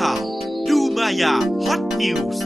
ข่าว ดูมายาฮอตนิวส์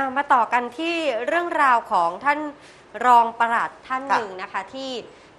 อะมาต่อกันที่เรื่องราวของท่านรองปลัดท่านค่ะหนึ่งนะคะ ที่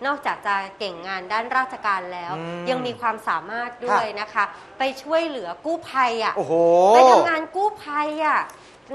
นอกจากจะเก่งงานด้านราชการแล้ว อืมยังมีความสามารถด้วยนะคะ ไปช่วยเหลือกู้ภัยอะโอ้โห ไปทำงานกู้ภัยอะ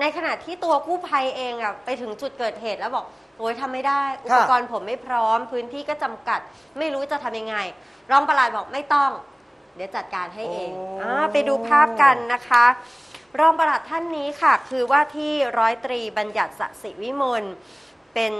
ในขณะที่ตัวกู้ภัยเองอะไปถึงจุดเกิดเหตุแล้วบอกโอ้ยทำไม่ได้ อุปกรณ์ผมไม่พร้อม พื้นที่ก็จำกัด ไม่รู้จะทำยังไง รองปลัดบอกไม่ต้อง เดี๋ยวจัดการให้เองโอ้ อ่าไปดูภาพกันนะคะ รองปลัดท่านนี้ค่ะ คือว่าที่ร้อยตรีบัญญัติสศิวิมลเป็น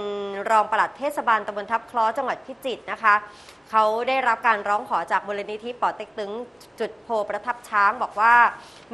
รองปลัดเทศบาลตำบลทับคล้อจังหวัดพิจิตรนะคะ เขาได้รับการร้องขอจากมูลนิธิป่อเต็กตึงจุดโพประทับช้างบอกว่า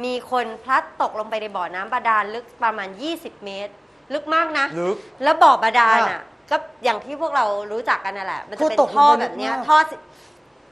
มีคนพลัดตกลงไปในบ่อน้ำบาดาลลึกประมาณ 20 เมตร ลึกมากนะ ลึก แล้วบ่อบาดาลค่ะอะ ก็อย่างที่พวกเรารู้จักกันนั่นแหละ มันจะเป็นคือตกลงท่อไปแบบเนี้ยลึกมากท่อสิ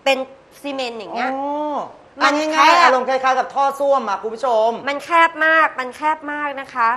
เป็น ซีเมนต์อย่างเงี้ยอ๋อมัมันนง่ายแคบ ๆอารมณ์คล้ายๆกับท่อส้วมอะคุณผู้ชม มันแคบมาก มันแคบมากนะคะ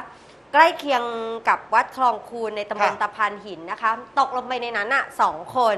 ใกล้เคียงกับวัดคลองคูนในตำบลค่ะ ตะพานหินนะคะ ตกลงไปในนั้นอะสองคน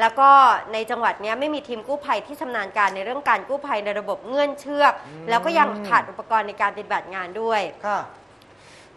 แล้วก็ในจังหวัดเนี้ยไม่มีทีมกู้ภัยที่ชำนาญการในเรื่องการกู้ภัยในระบบเงื่อนเชือก แล้วก็ยังขาดอุปกรณ์ในการปฏิบัติงานด้วย ค่ะ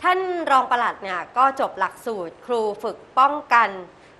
ท่านรองปลัดเนี่ยก็จบหลักสูตรครูฝึกป้องกัน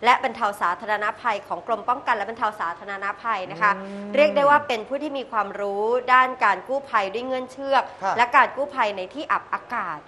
และบรรเทาสาธารณภัยของกรมป้องกันและบรรเทาสาธารณภัยนะคะอืมเรียกได้ว่าเป็นผู้ที่มีความรู้ด้านการกู้ภัยด้วยเงื่อนเชือกค่ะและการกู้ภัยในที่อับอากาศ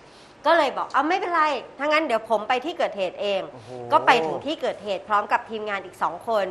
ก็เลยบอกเอาไม่เป็นไรถ้างั้นเดี๋ยวผมไปที่เกิดเหตุเอง โอ้โห ก็ไปถึงที่เกิดเหตุพร้อมกับทีมงานอีก2คน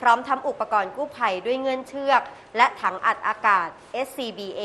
พร้อมทำอุปกรณ์กู้ภัยด้วยเงื่อนเชือก และถังอัดอากาศ SCBA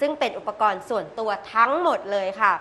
ซึ่งเป็นอุปกรณ์ส่วนตัวทั้งหมดเลยค่ะ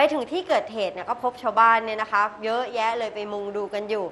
ไปถึงที่เกิดเหตุเนี่ยก็พบชาวบ้านเนี่ยนะคะ เยอะแยะเลยไปมุงดูกันอยู่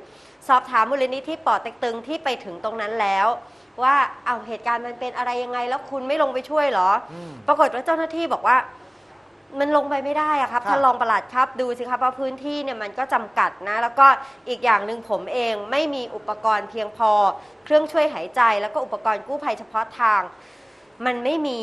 สอบถามมูลนิธิป่อเต็กตึงที่ไปถึงตรงนั้นแล้ว ว่าเอาเหตุการณ์มันเป็นอะไรยังไง แล้วคุณไม่ลงไปช่วยเหรออมปรากฏว่าเจ้าหน้าที่บอกว่า มันลงไปไม่ได้อะครับค่ะท่านรองปลัดครับดูสิครับว่าพื้นที่เนี่ยมันก็จำกัดนะ แล้วก็อีกอย่างหนึ่งผมเองไม่มีอุปกรณ์เพียงพอ เครื่องช่วยหายใจ แล้วก็อุปกรณ์กู้ภัยเฉพาะทาง มันไม่มี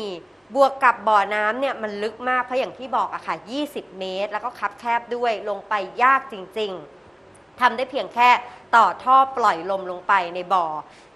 บวกกับบ่อน้ำเนี่ยมันลึกมากเพราะอย่างที่บอกอะค่ะ 20 เมตร แล้วก็คับแคบด้วยลงไปยากจริง ๆทำได้เพียงแค่ต่อท่อปล่อยลมลงไปในบ่อ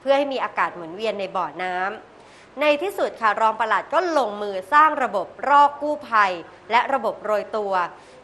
เพื่อให้มีอากาศหมุนเวียนในบ่อน้ำในที่สุดค่ะรองปลัดก็ลงมือสร้างระบบรอกกู้ภัย และระบบโรยตัว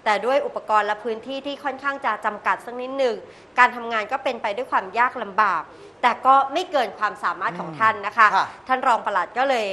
แต่ด้วยอุปกรณ์และพื้นที่ที่ค่อนข้างจะจำกัดสักนิดหนึ่งการทำงานก็เป็นไปด้วยความยากลำบาก แต่ก็ไม่เกินความสามารถของท่านนะคะค่ะท่านรองปลัดก็เลย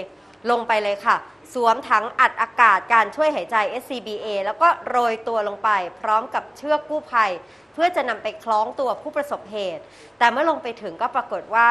ลงไปเลยค่ะ สวมถังอัดอากาศการช่วยหายใจ SCBA แล้วก็โรยตัวลงไป พร้อมกับเชือกกู้ภัย เพื่อจะนำไปคล้องตัวผู้ประสบเหตุ แต่เมื่อลงไปถึงก็ปรากฏว่า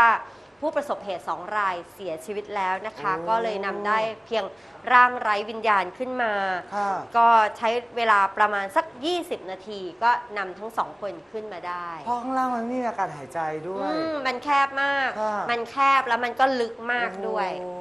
ผู้ประสบเหตุสองรายเสียชีวิตแล้วนะคะโอ้ก็เลยนำได้เพียงร่างไร้วิญญาณขึ้นมา ค่ะก็ใช้เวลาประมาณสัก 20 นาที ก็นำทั้งสองคนขึ้นมาได้เพราะข้างล่างมันไม่มีอากาศหายใจด้วย อืมมันแคบมาก ค่ะ มันแคบแล้วมันก็ลึกมากด้วย โอ้โห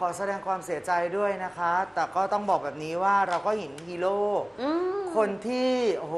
ขอแสดงความเสียใจด้วยนะคะ แต่ก็ต้องบอกแบบนี้ว่าเราก็เห็นฮีโร่อืม คนที่โอ้โห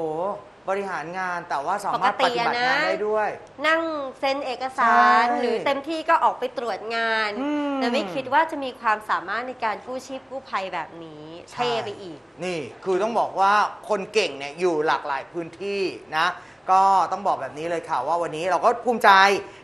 บริหารงานแต่ว่าสามารถปปกติฏิบัติอะนะงานได้ด้วย นั่งเซ็นเอกสารใช่หรือเต็มที่ก็ออกไปตรวจงาน อืม แต่ไม่คิดว่าจะมีความสามารถในการกู้ชีพกู้ภัยแบบนี้ใช่เท่ไปอีก นี่คือต้องบอกว่าคนเก่งเนี่ยอยู่หลากหลายพื้นที่นะ ก็ต้องบอกแบบนี้เลยค่ะว่าวันนี้เราก็ภูมิใจ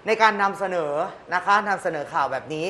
ในการนำเสนอนะคะนำเสนอข่าวแบบนี้